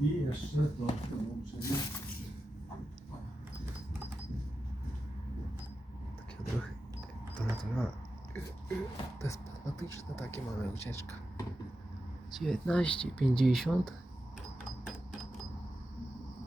I jeszcze to połączenie. Takie trochę. To naturalne. To jest pragmatyczne, takie małe ucieczka. 19,50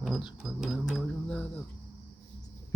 Dobrze, pan mówił nadal.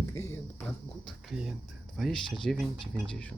Klient, pan good klient. 29,90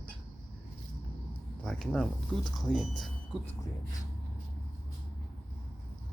Taki nawet. Good klient. Good klient.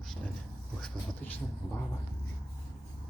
Przynajmniej ruch spazmatyczny, bawa.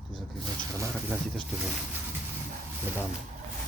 Tu zakrywa czarnara, bilanki też tu dodamy.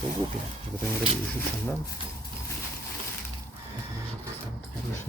To głupie, żeby to nie robili już nam.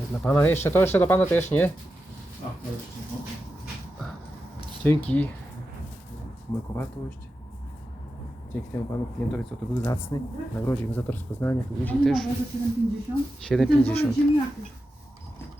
Dla pana jeszcze, to jeszcze do pana też, nie? Jeszcze. Dzięki. Umykowatość. Dzięki temu panu klientowi, co to był zacny. Nagrodził mi za to rozpoznanie. Tu ludzi też. 7,50. 7,50.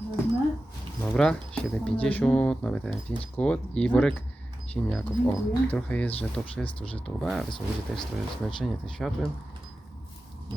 Wezmę. Dobra, 7,50. Mamy ten 5 kod i worek ziemniaków. O, trochę jest, że to przez to, że to bardzo ludzie też trochę zmęczeni tym światłem.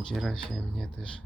Udziela się mnie też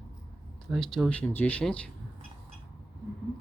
28,10.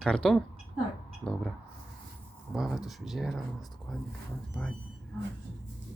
Kartą? Tak. Dobra. Obawa to się udziela, nas dokładnie.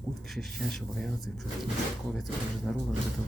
Głód chrześcijański obawiających przed tym człowiekowie, co może na równo, żeby to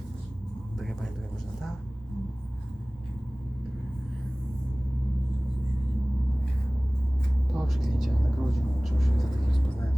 Dobrze, kliencie nagrodził, się za takie rozpoznanie.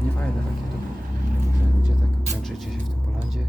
To nie fajne takie to, że ludzie tak męczycie się w tym Polandzie. Ja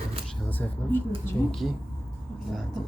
trochę jeszcze na zewnątrz. Dzięki. To Tak,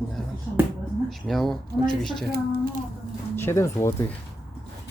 wezmę. Śmiało, oczywiście. Jest taka, no, 7 zł.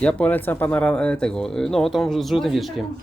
Ja polecam pana ra- e, tego, e, no tą z żółtym wieczkiem. za.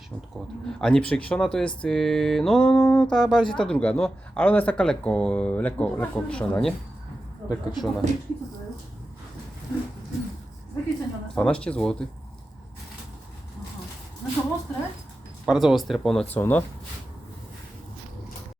10 kod. A nie przekiszona to jest, yy, no, no, no, ta bardziej ta druga, no, ale ona jest taka lekko, lekko, lekko kiszona, nie? Dobra, Lekko a te kiszona. papryczki co to jest? W jakiej cenie one są? 12 zł. Aha. No są ostre? Bardzo ostre ponoć są, no.